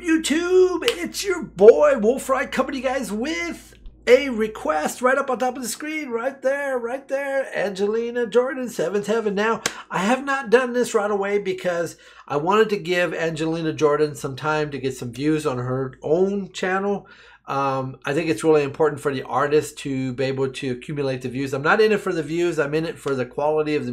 YouTube? It's your boy Wolf Rock coming to you guys with a request right up on top of the screen, right there, right there. Angelina Jordan, Seventh Heaven. Now, I have not done this right away because I wanted to give Angelina Jordan some time to get some views on her own channel. Um, I think it's really important for the artist to be able to accumulate the views. I'm not in it for the views, I'm in it for the quality of the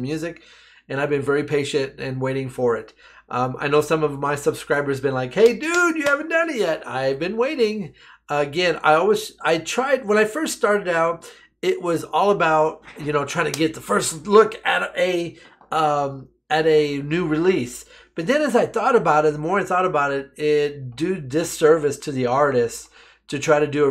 music, and I've been very patient and waiting for it. Um, I know some of my subscribers been like, "Hey, dude, you haven't done it yet." I've been waiting. Again, I always I tried when I first started out. It was all about you know trying to get the first look at a um, at a new release. But then as I thought about it, the more I thought about it, it do disservice to the artist to try to do a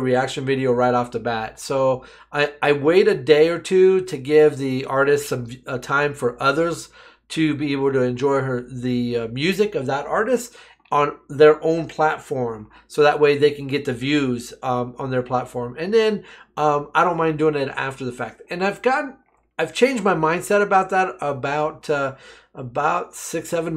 reaction video right off the bat. So I, I wait a day or two to give the artist some uh, time for others to be able to enjoy her the uh, music of that artist on their own platform. So that way they can get the views um, on their platform. And then um, i don't mind doing it after the fact. And i've gotten i've changed my mindset about that about uh, about six seven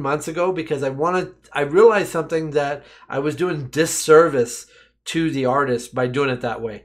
months ago because i wanted i realized something that i was doing disservice to the artist by doing it that way.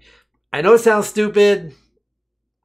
I know it sounds stupid.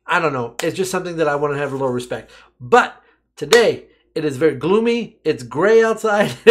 I don't know. It's just something that i want to have a little respect. But today it is very gloomy. It's gray outside,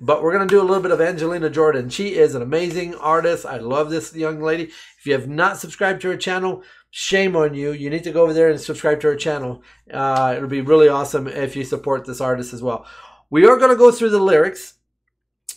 but we're going to do a little bit of Angelina Jordan. She is an amazing artist. I love this young lady. If you have not subscribed to her channel, shame on you. You need to go over there and subscribe to her channel. Uh, it'll be really awesome if you support this artist as well. We are going to go through the lyrics.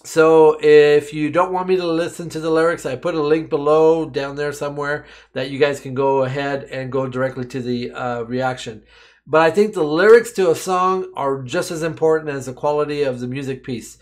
So if you don't want me to listen to the lyrics, I put a link below down there somewhere that you guys can go ahead and go directly to the uh, reaction. But I think the lyrics to a song are just as important as the quality of the music piece.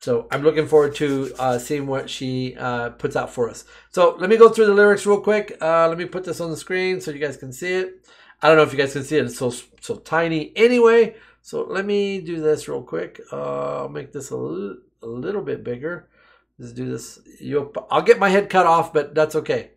So I'm looking forward to uh, seeing what she uh, puts out for us. So let me go through the lyrics real quick. Uh, let me put this on the screen so you guys can see it. I don't know if you guys can see it. It's so so tiny anyway. So let me do this real quick. Uh, I'll make this a, a little bit bigger. Let's do this. You'll, I'll get my head cut off, but that's okay.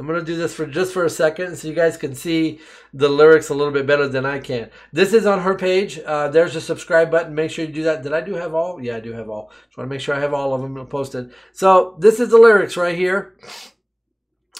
I'm going to do this for just for a second so you guys can see the lyrics a little bit better than I can. This is on her page. Uh, there's a subscribe button. Make sure you do that. Did I do have all? Yeah, I do have all. Just want to make sure I have all of them posted. So this is the lyrics right here.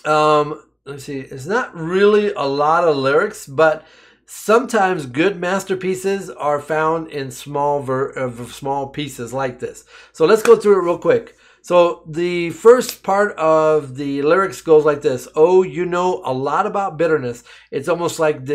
Um, let's see. It's not really a lot of lyrics, but sometimes good masterpieces are found in small ver- of small pieces like this. So let's go through it real quick. So the first part of the lyrics goes like this Oh, you know a lot about bitterness. It's almost like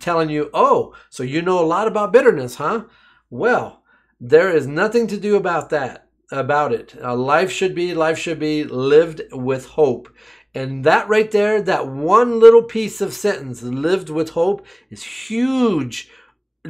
telling you, Oh, so you know a lot about bitterness, huh? Well, there is nothing to do about that, about it. Uh, life should be, life should be lived with hope. And that right there, that one little piece of sentence, lived with hope, is huge.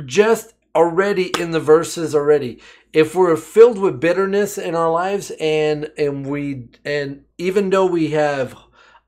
Just already in the verses already. If we're filled with bitterness in our lives and and we and even though we have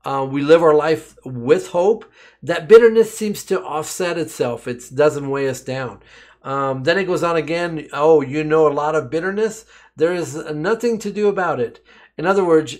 uh, we live our life with hope that bitterness seems to offset itself. It doesn't weigh us down. Um, then it goes on again. Oh you know a lot of bitterness. There is nothing to do about it. In other words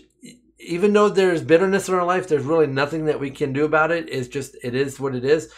even though there's bitterness in our life there's really nothing that we can do about it. It's just it is what it is.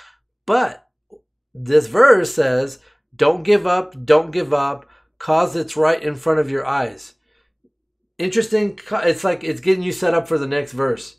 But this verse says don't give up don't give up cause it's right in front of your eyes. Interesting. It's like it's getting you set up for the next verse.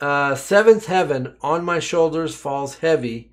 Uh, seventh heaven on my shoulders falls heavy.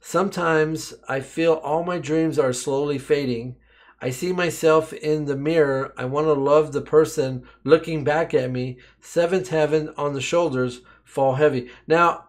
Sometimes I feel all my dreams are slowly fading. I see myself in the mirror. I want to love the person looking back at me. Seventh heaven on the shoulders fall heavy. Now,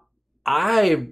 I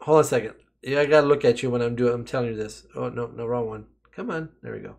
hold on a second. Yeah, I gotta look at you when I'm doing. I'm telling you this. Oh no, no, wrong one. Come on, there we go.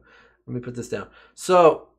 Let me put this down. So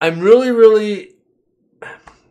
I'm really, really,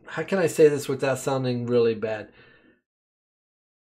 how can I say this without sounding really bad?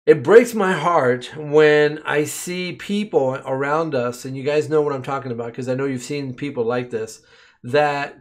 It breaks my heart when I see people around us, and you guys know what I'm talking about because I know you've seen people like this, that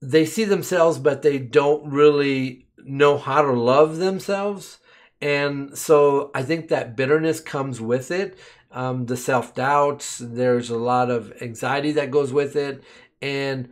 they see themselves, but they don't really know how to love themselves. And so I think that bitterness comes with it um, the self doubts. There's a lot of anxiety that goes with it, and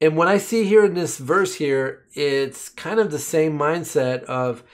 and when I see here in this verse here, it's kind of the same mindset of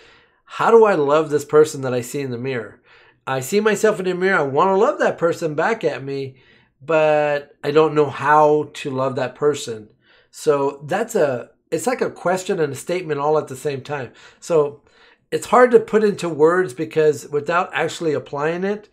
how do I love this person that I see in the mirror? I see myself in the mirror. I want to love that person back at me, but I don't know how to love that person. So that's a it's like a question and a statement all at the same time. So it's hard to put into words because without actually applying it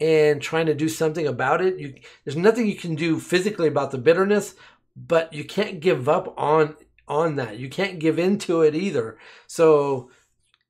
and trying to do something about it, you there's nothing you can do physically about the bitterness, but you can't give up on on that. You can't give into it either. So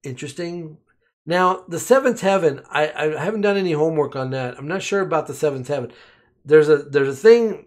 interesting. Now the seventh heaven, I, I haven't done any homework on that. I'm not sure about the seventh heaven. There's a there's a thing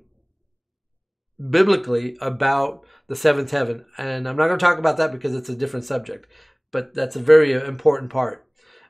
biblically about the seventh heaven, and I'm not going to talk about that because it's a different subject. But that's a very important part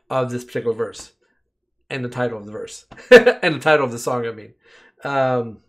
of this particular verse, and the title of the verse, and the title of the song. I mean, um,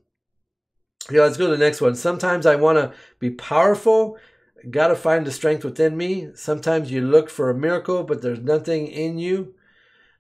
yeah. Let's go to the next one. Sometimes I want to be powerful. Got to find the strength within me. Sometimes you look for a miracle, but there's nothing in you.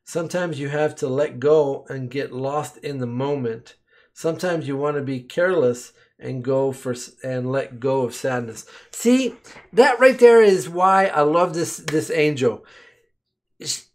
Sometimes you have to let go and get lost in the moment. Sometimes you want to be careless and go for and let go of sadness. See, that right there is why I love this this angel.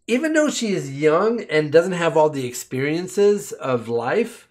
Even though she is young and doesn't have all the experiences of life,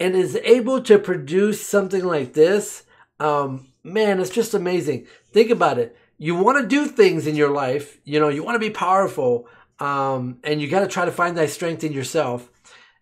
and is able to produce something like this, um, man, it's just amazing. Think about it. You want to do things in your life, you know, you want to be powerful, um, and you got to try to find that strength in yourself.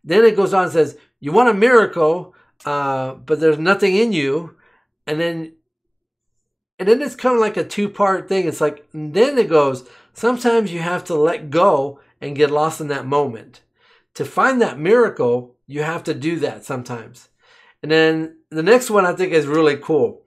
Then it goes on and says, You want a miracle, uh, but there's nothing in you, and then and then it's kind of like a two part thing. It's like then it goes. Sometimes you have to let go and get lost in that moment. To find that miracle, you have to do that sometimes. And then the next one I think is really cool.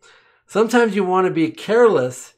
Sometimes you want to be careless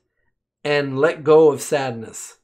and let go of sadness.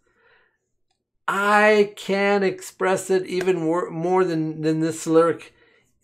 I can't express it even more, more than, than this lyric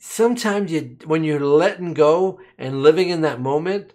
sometimes you when you're letting go and living in that moment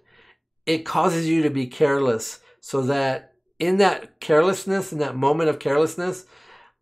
it causes you to be careless. So that in that carelessness in that moment of carelessness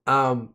um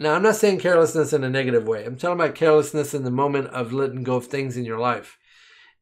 now i'm not saying carelessness in a negative way. I'm talking about carelessness in the moment of letting go of things in your life.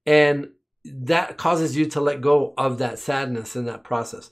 And that causes you to let go of that sadness in that process.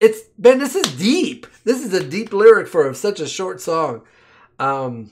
It's ben this is deep. This is a deep lyric for such a short song. Um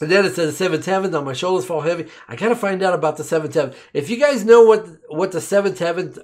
and then it says the seventh heaven, on my shoulders fall heavy. I gotta find out about the seventh heaven. If you guys know what what the seventh heaven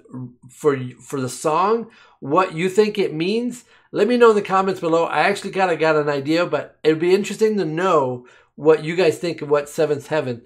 for for the song, what you think it means, let me know in the comments below. I actually kind of got an idea, but it'd be interesting to know what you guys think of what seventh heaven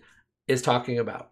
is talking about.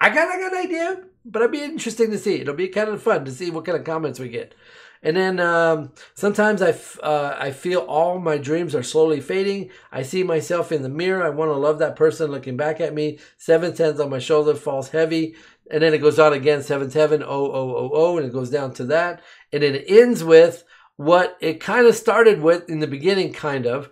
I kind of got a good idea, but it'd be interesting to see. It'll be kind of fun to see what kind of comments we get. And then um, sometimes I, f- uh, I feel all my dreams are slowly fading. I see myself in the mirror. I want to love that person looking back at me. Seventh heaven on my shoulder falls heavy. And then it goes on again, seventh heaven, oh, oh, oh, oh, and it goes down to that. And it ends with what it kind of started with in the beginning, kind of.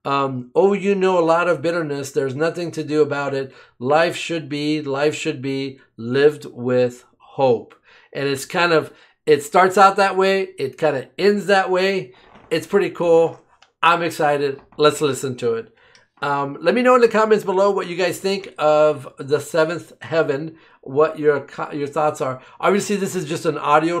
Um, oh, you know a lot of bitterness. There's nothing to do about it. Life should be, life should be lived with hope. And it's kind of, it starts out that way, it kind of ends that way. It's pretty cool. I'm excited. Let's listen to it. Um, let me know in the comments below what you guys think of the seventh heaven. What your your thoughts are. Obviously, this is just an audio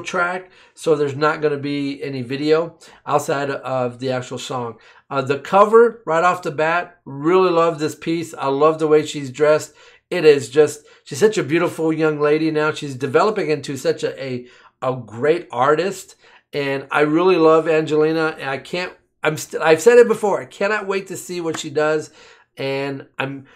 track, so there's not going to be any video outside of the actual song. Uh, the cover, right off the bat, really love this piece. I love the way she's dressed. It is just she's such a beautiful young lady now. She's developing into such a, a a great artist, and I really love Angelina. And I can't. I'm. I've said it before. I cannot wait to see what she does, and I'm.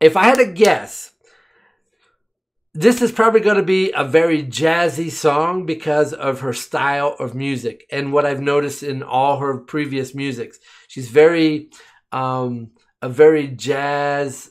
If I had to guess, this is probably going to be a very jazzy song because of her style of music and what I've noticed in all her previous musics. She's very, um, a very jazz.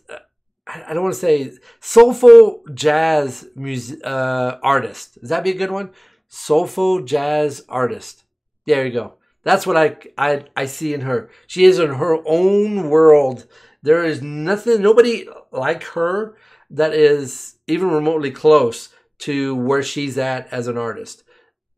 I don't want to say soulful jazz music uh, artist. Does that be a good one? Soulful jazz artist. There you go. That's what I, I I see in her. She is in her own world. There is nothing, nobody like her that is even remotely close to where she's at as an artist.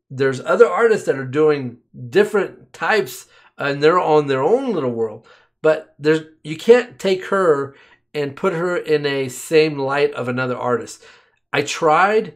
There's other artists that are doing different types and they're on their own little world. But there's you can't take her and put her in a same light of another artist. I tried.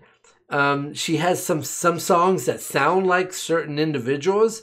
Um, she has some some songs that sound like certain individuals,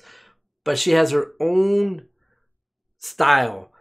but she has her own style,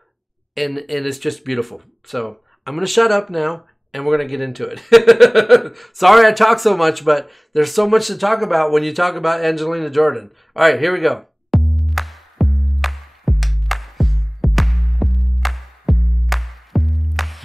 and and it's just beautiful. So I'm gonna shut up now and we're gonna get into it. Sorry I talk so much, but there's so much to talk about when you talk about Angelina Jordan. All right, here we go.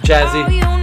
Jazzy.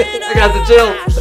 I got the chills.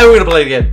And we're gonna play it again.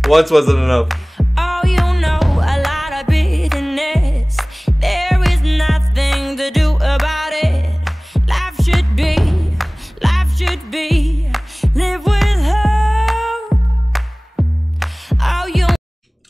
Once wasn't enough. Oh, you know a lot of bitterness. There is nothing to do about it. Life should be, life should be, live with hope. Oh, you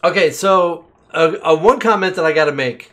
Okay, so a, uh, one comment that I got to make.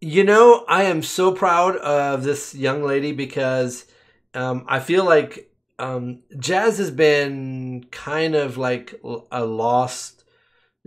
You know, I am so proud of this young lady because um, I feel like um, jazz has been kind of like a lost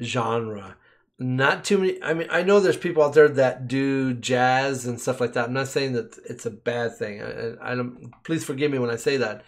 genre. Not too many. I mean, I know there's people out there that do jazz and stuff like that. I'm not saying that it's a bad thing. I, I, don't. Please forgive me when I say that.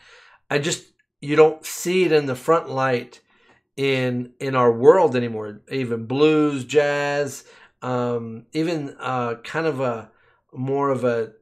I just you don't see it in the front light in in our world anymore. Even blues, jazz, um, even uh, kind of a more of a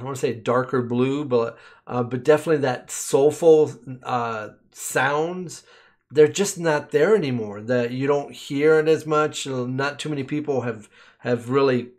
I want to say darker blue, but uh, but definitely that soulful uh, sounds. They're just not there anymore. That you don't hear it as much. Not too many people have have really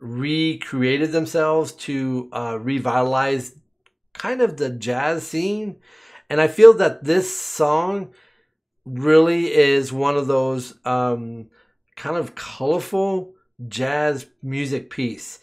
recreated themselves to uh, revitalize kind of the jazz scene. And I feel that this song really is one of those um, kind of colorful jazz music piece.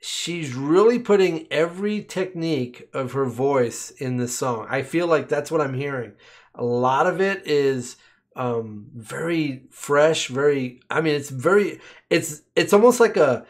She's really putting every technique of her voice in this song. I feel like that's what I'm hearing. A lot of it is um, very fresh, very. I mean, it's very. It's it's almost like a.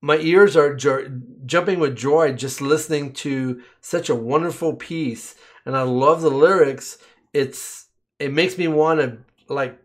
My ears are ju- jumping with joy just listening to such a wonderful piece, and I love the lyrics. It's it makes me want to like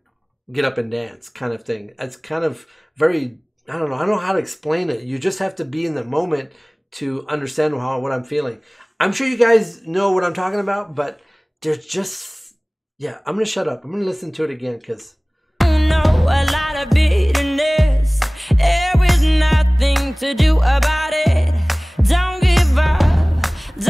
get up and dance kind of thing. It's kind of very I don't know. I don't know how to explain it. You just have to be in the moment to understand how what I'm feeling. I'm sure you guys know what I'm talking about, but there's just yeah. I'm gonna shut up. I'm gonna listen to it again because know a lot of bitterness. There is nothing to do about it.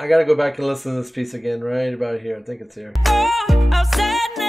I gotta go back and listen to this piece again right about here. I think it's here. Oh, oh, full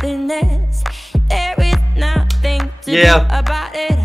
bitterness. There is nothing to Yeah. do about it.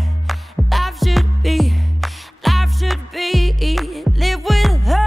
Life should be, life should be, live with her.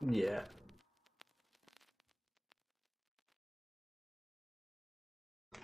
Yeah.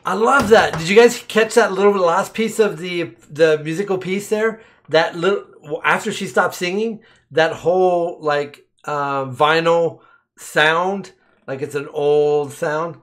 I love that. Did you guys catch that little last piece of the the musical piece there? That little after she stopped singing, that whole like uh, vinyl sound, like it's an old sound.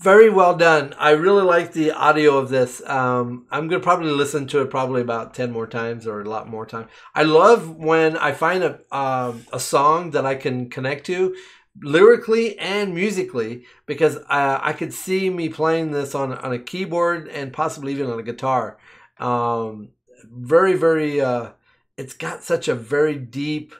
Very well done. I really like the audio of this. Um, I'm gonna probably listen to it probably about ten more times or a lot more time. I love when I find a um, a song that I can connect to lyrically and musically because uh, I could see me playing this on on a keyboard and possibly even on a guitar. Um, very very. Uh, it's got such a very deep.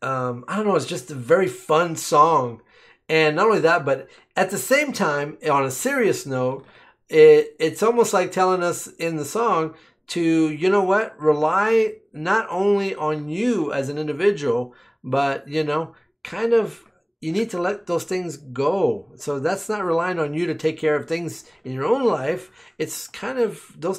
Um, I don't know. It's just a very fun song, and not only that, but at the same time, on a serious note, it it's almost like telling us in the song to you know what rely not only on you as an individual, but you know kind of you need to let those things go. So that's not relying on you to take care of things in your own life. It's kind of those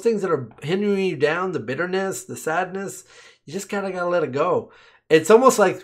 things that are hindering you down, the bitterness, the sadness. You just kind of got to let it go. It's almost like,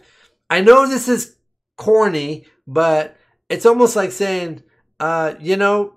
I know this is corny, but it's almost like saying, uh, you know,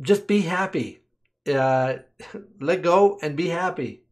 just be happy. Uh, let go and be happy.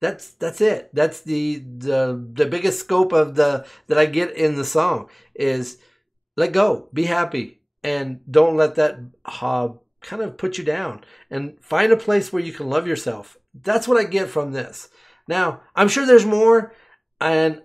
That's that's it. That's the the the biggest scope of the that i get in the song is let go be happy and don't let that uh, kind of put you down and find a place where you can love yourself. That's what i get from this. Now i'm sure there's more and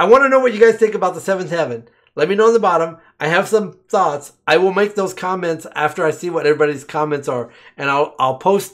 i want to know what you guys think about the seventh heaven. Let me know in the bottom. I have some thoughts. I will make those comments after i see what everybody's comments are and i'll i'll post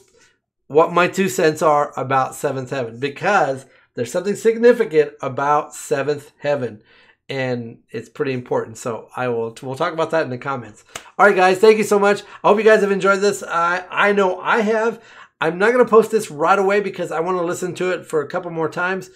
what my two cents are about seventh heaven because there's something significant about seventh heaven and it's pretty important. So i will we'll talk about that in the comments. All right guys thank you so much. I hope you guys have enjoyed this. I i know i have. I'm not going to post this right away because i want to listen to it for a couple more times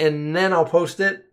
and then i'll post it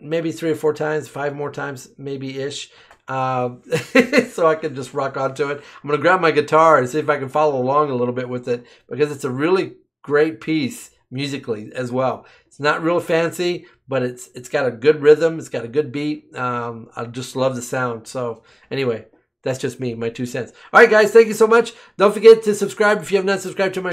maybe three or four times five more times maybe ish um, so I can just rock onto it. I'm gonna grab my guitar and see if I can follow along a little bit with it because it's a really great piece musically as well. It's not real fancy, but it's it's got a good rhythm. It's got a good beat. Um, I just love the sound. So anyway, that's just me, my two cents. All right, guys, thank you so much. Don't forget to subscribe if you have not subscribed to my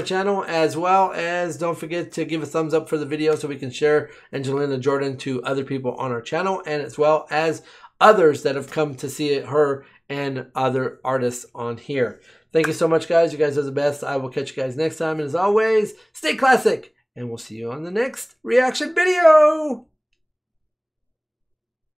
channel, as well as don't forget to give a thumbs up for the video so we can share Angelina Jordan to other people on our channel, and as well as others that have come to see her and other artists on here. Thank you so much, guys. You guys are the best. I will catch you guys next time. And as always, stay classic, and we'll see you on the next reaction video.